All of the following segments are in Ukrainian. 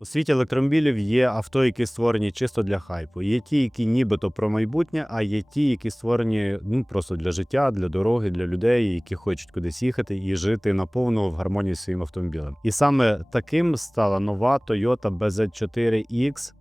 У світі електромобілів є авто, які створені чисто для хайпу. Є ті, які нібито про майбутнє, а є ті, які створені ну просто для життя, для дороги, для людей, які хочуть кудись їхати і жити наповну в гармонії зі своїм автомобілем. І саме таким стала нова Toyota BZ4X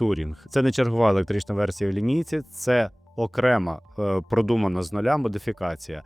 Touring. Це не чергова електрична версія в лінійці, це окрема е, продумана з нуля модифікація.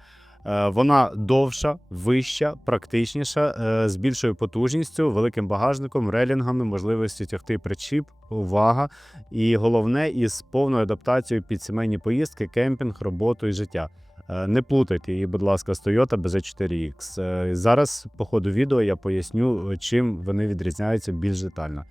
Е, Вона довша, вища, практичніша, е, з більшою потужністю, великим багажником, релінгами, можливістю тягти причіп, увага. І головне, із повною адаптацією під сімейні поїздки, кемпінг, роботу і життя. Е, Не плутайте її, будь ласка, з Toyota BZ4X. Е, Зараз по ходу відео я поясню, чим вони відрізняються більш детально.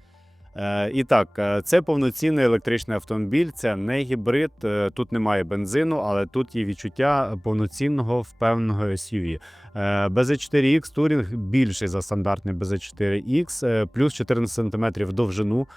Е, І так, е, це повноцінний електричний автомобіль, це не гібрид. е, Тут немає бензину, але тут є відчуття повноцінного впевненого SUV. Е, BZ4X Touring більший за стандартний BZ4X, е, плюс 14 см довжину,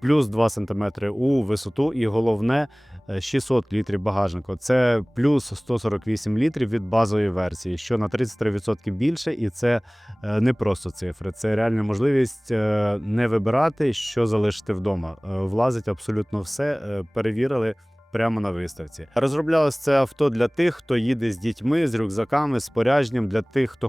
плюс 2 см у висоту, і головне е, 600 літрів багажнику. Це плюс 148 літрів від базової версії, що на 33% більше, і це е, не просто цифри, це реальна можливість е, не вибирати, що залишити вдома. Е, Влазить абсолютно все, е, перевірили. Прямо на виставці розроблялось це авто для тих, хто їде з дітьми, з рюкзаками, з порядженням, для тих, хто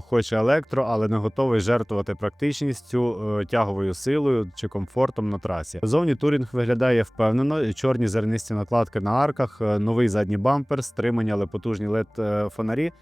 хоче електро, але не готовий жертвувати практичністю, е, тяговою силою чи комфортом на трасі. Зовні турінг виглядає впевнено. Чорні зернисті накладки на арках, е, новий задній бампер, стримані, але потужні led фонарі,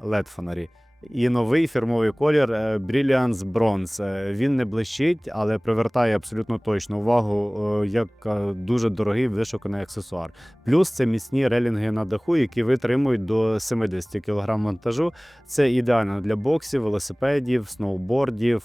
led фонарі. І новий фірмовий колір е, Brilliance Bronze. Е, Він не блищить, але привертає абсолютно точно увагу е, як дуже дорогий вишуканий аксесуар. Плюс це міцні релінги на даху, які витримують до 70 кг вантажу. Це ідеально для боксів, велосипедів, сноубордів.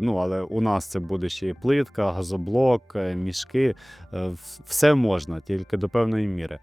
Ну але у нас це буде ще і плитка, газоблок, мішки. Все можна, тільки до певної міри.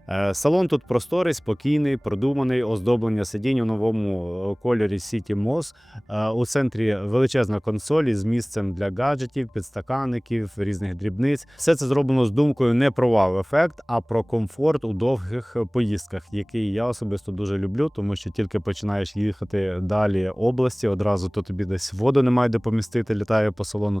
Е, Салон тут просторий, спокійний, продуманий, оздоблення сидінь у новому е, кольорі City Moss. Е, У центрі величезна консоль із місцем для гаджетів, підстаканників, різних дрібниць. Все це зроблено з думкою не про вау-ефект, а про комфорт у довгих поїздках, який я особисто дуже люблю, тому що тільки починаєш їхати далі області, одразу то тобі десь воду немає де помістити, літає по салону,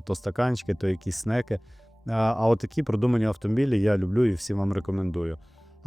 то стаканчики, то якісь снеки. А, а от такі продумані автомобілі я люблю і всім вам рекомендую.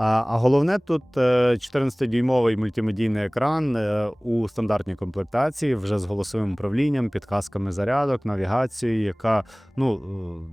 А, головне тут е, 14-дюймовий мультимедійний екран е, у стандартній комплектації, вже з голосовим управлінням, підказками зарядок, навігацією, яка ну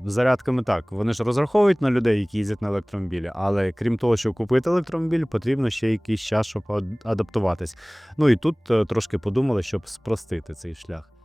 е, зарядками так. Вони ж розраховують на людей, які їздять на електромобілі. Але крім того, щоб купити електромобіль, потрібно ще якийсь час, щоб адаптуватись. Ну і тут е, трошки подумали, щоб спростити цей шлях.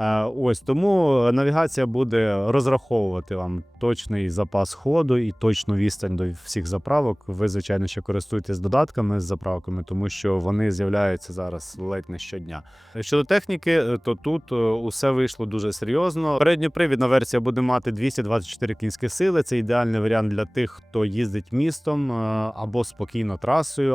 Е, Ось тому навігація буде розраховувати вам точний запас ходу і точну відстань до всіх заправок. Ви, звичайно, ще користуєтесь додатками з заправками, тому що вони з'являються зараз ледь не щодня. Щодо техніки, е, то тут е, усе вийшло дуже серйозно. Передньопривідна версія буде мати 224 кінські сили. Це ідеальний варіант для тих, хто їздить містом або спокійно трасою,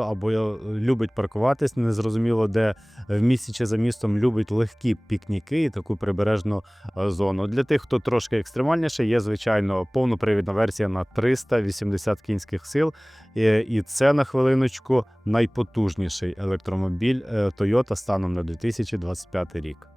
або любить паркуватись незрозуміло де в місті чи за містом любить легкі пікніки і таку прибережну е, зону. Для тих, хто трошки екстремальніше, є звичайно повнопривідна версія на 380 кінських сил. І, і це на хвилиночку найпотужніший електромобіль е, Toyota станом на 2025 рік.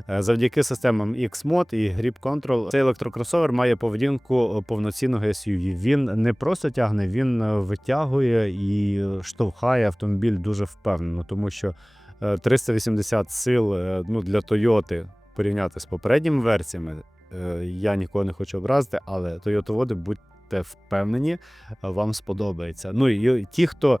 Е, Завдяки системам X-Mod і Grip Control цей електрокросовер має поведінку е, повноцінного SUV. Він не просто тягне, він е, витягує і штовхає автомобіль дуже впевнено, тому що е, 380 сил е, ну, для Тойоти порівняти з попередніми версіями. е, Я нікого не хочу образити, але Toyota будьте впевнені, е, вам сподобається. Ну і ті, хто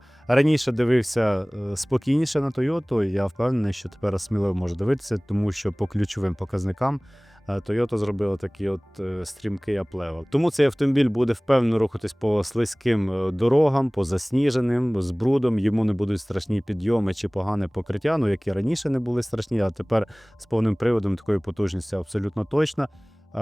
раніше дивився е, спокійніше на Toyota, я впевнений, що тепер сміливо може дивитися, тому що по ключовим показникам е, Toyota зробила такий от е, стрімкий аплевел. Тому цей автомобіль буде впевнено рухатись по слизьким е, дорогам, по засніженим, з брудом. Йому не будуть страшні підйоми чи погане покриття, ну які раніше не були страшні, а тепер з повним приводом такої потужності абсолютно точно. Е,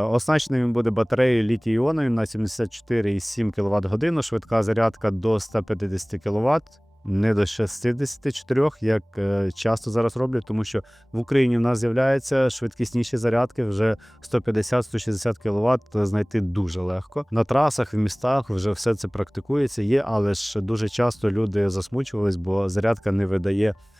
Оснащений він буде батареєю літій іоновою на 74,7 кВт годину, швидка зарядка до 150 кВт, не до 64, як е, часто зараз роблять, тому що в Україні в нас з'являються швидкісніші зарядки, вже 150-160 кВт знайти дуже легко. На трасах, в містах вже все це практикується, є, але ж дуже часто люди засмучувались, бо зарядка не видає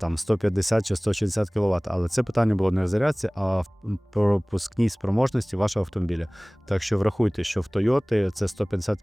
там 150 чи 160 кВт. Але це питання було не в зарядці, а в пропускній спроможності вашого автомобіля. Так що врахуйте, що в Toyota це 150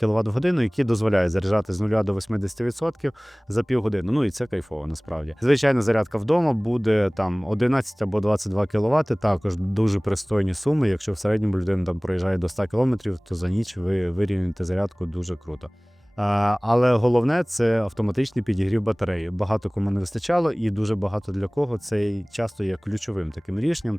кВт в годину, які дозволяють заряджати з 0 до 80% за півгодини. Ну і це кайфово насправді. Звичайна зарядка вдома буде там 11 або 22 кВт, також дуже пристойні суми. Якщо в середньому людина там проїжджає до 100 км, то за ніч ви вирівняєте зарядку дуже круто. А, Але головне це автоматичний підігрів батареї. Багато кому не вистачало, і дуже багато для кого це часто є ключовим таким рішенням,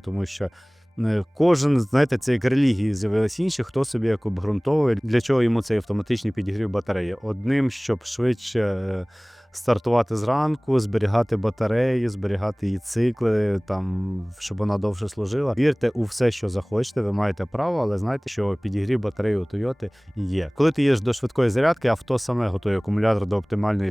тому що е, кожен, знаєте, це як релігії з'явилися інші, хто собі як обґрунтовує, для чого йому цей автоматичний підігрів батареї. Одним, щоб швидше е, стартувати зранку, зберігати батареї, зберігати її цикли, там щоб вона довше служила. Вірте у все, що захочете, ви маєте право, але знайте, що підігрів батареї у Toyota є. Коли ти їдеш до швидкої зарядки, авто саме готує акумулятор до оптимальної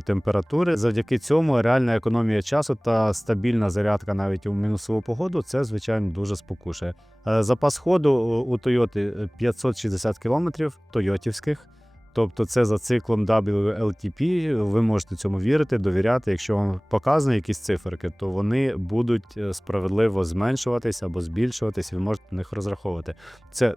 температури. Завдяки цьому реальна економія часу та стабільна зарядка навіть у мінусову погоду. Це звичайно дуже спокушує. Е, Запас ходу у Toyota 560 км тойотівських. Тобто це за циклом WLTP, ви можете цьому вірити, довіряти. Якщо вам показані якісь циферки, то вони будуть е, справедливо зменшуватися або збільшуватися, ви можете на них розраховувати. Це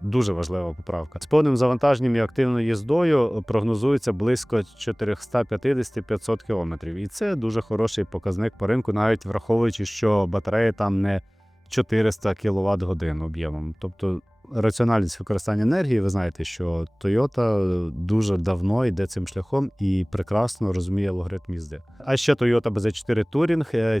дуже важлива поправка. З повним завантаженням і активною їздою прогнозується близько 450-500 км. І це дуже хороший показник по ринку, навіть враховуючи, що батарея там не 400 кВт годин об'ємом. Тобто раціональність використання енергії, ви знаєте, що Toyota дуже давно йде цим шляхом і прекрасно розуміє логарифм їзди. А ще Toyota BZ4 Touring е,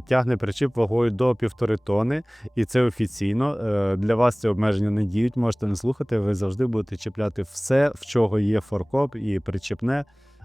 тягне причіп вагою до півтори тони, і це офіційно. Е, Для вас це обмеження не діють, можете не слухати. Ви завжди будете чіпляти все, в чого є форкоп і причіпне.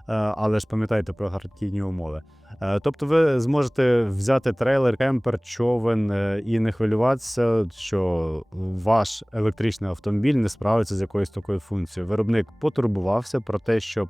Е, Але ж пам'ятайте про гарантійні умови. Е, Тобто ви зможете взяти трейлер, кемпер, човен е, і не хвилюватися, що ваш електричний автомобіль не справиться з якоюсь такою функцією. Виробник потурбувався про те, щоб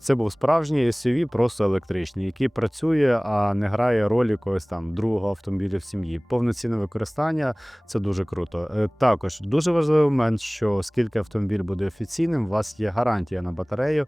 це був справжній SUV, просто електричний, який працює, а не грає роль якогось там другого автомобіля в сім'ї. Повноцінне використання це дуже круто. Також дуже важливий момент, що оскільки автомобіль буде офіційним, у вас є гарантія на батарею.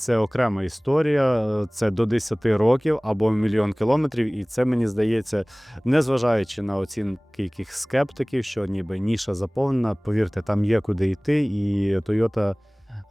Це окрема історія, е, це до 10 років або мільйон кілометрів, і це мені здається, незважаючи на оцінки яких скептиків, що ніби ніша заповнена. Повірте, там є куди йти, і Toyota,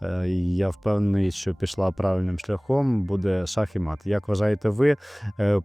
е, я впевнений, що пішла правильним шляхом, буде шах і мат. Як вважаєте ви? Е,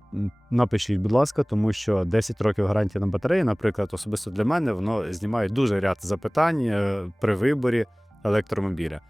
Напишіть, будь ласка, тому що 10 років гарантії на батареї, наприклад, особисто для мене, воно знімає дуже ряд запитань при виборі електромобіля.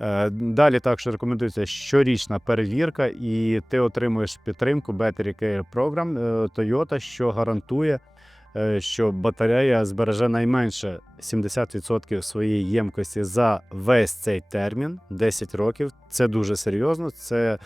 Е, Далі також рекомендується щорічна перевірка, і ти отримуєш підтримку Battery Care Program е, Toyota, що гарантує, е, що батарея збереже найменше 70% своєї ємкості за весь цей термін 10 років. Це дуже серйозно. Це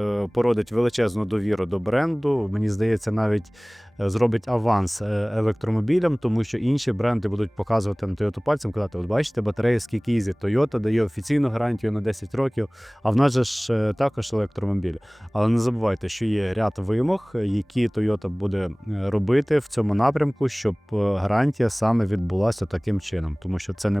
породить величезну довіру до бренду. Мені здається, навіть зробить аванс е, електромобілям, тому що інші бренди будуть показувати на Toyota пальцем, казати: от бачите, батарея скільки ізі. Toyota дає офіційну гарантію на 10 років, а в нас же ж е, також електромобіль. Але не забувайте, що є ряд вимог, які Toyota буде е, робити в цьому напрямку, щоб е, гарантія саме відбулася таким чином, тому що це не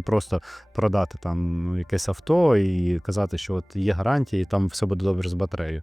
просто продати там ну, якесь авто і казати, що от є гарантія, і там все буде добре з батареєю.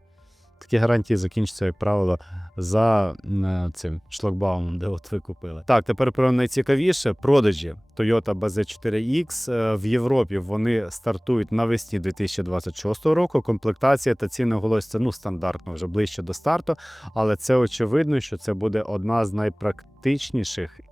Такі гарантії закінчаться, як правило, за е, цим шлагбаумом, де от ви купили. Так, тепер про найцікавіше продажі Toyota BZ4X Е, в Європі. Вони стартують навесні 2026 року. Комплектація та ціни оголосяться ну стандартно вже ближче до старту, але це очевидно, що це буде одна з найпрактичніших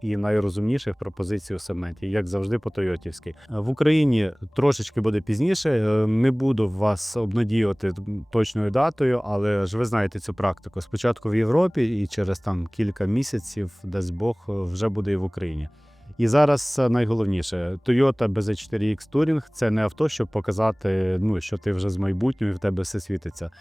і найрозумніших пропозицій у сегменті, як завжди по Тойотівській. В Україні трошечки буде пізніше. Е, Не буду вас обнадіювати точною датою, але ж ви знаєте цю практику. Спочатку в Європі, і через там кілька місяців, дасть Бог, е, вже буде і в Україні. І зараз е, найголовніше Toyota BZ4X Touring – це не авто, щоб показати, ну що ти вже з майбутнього і в тебе все світиться.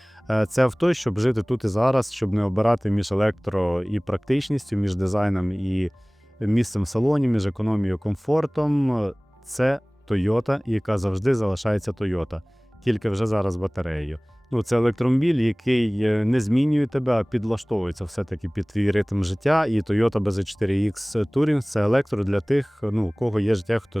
Е, Це авто, щоб жити тут і зараз, щоб не обирати між електро і практичністю, між дизайном і місцем в салоні, між економією, комфортом. Це Toyota, яка завжди залишається Toyota, тільки вже зараз батареєю. Ну, це електромобіль, який е, не змінює тебе, а підлаштовується все-таки під твій ритм життя. І Toyota BZ4X Touring – це електро для тих, ну, у кого є життя, хто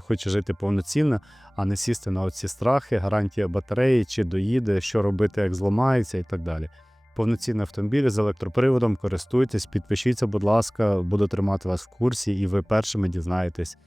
хоче жити повноцінно, а не сісти на оці страхи, гарантія батареї, чи доїде, що робити, як зламається і так далі. повноцінний автомобіль з електроприводом. Користуйтесь, підпишіться, будь ласка, буду тримати вас в курсі, і ви першими дізнаєтесь,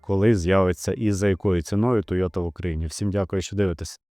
коли з'явиться і за якою ціною Toyota в Україні. Всім дякую, що дивитесь.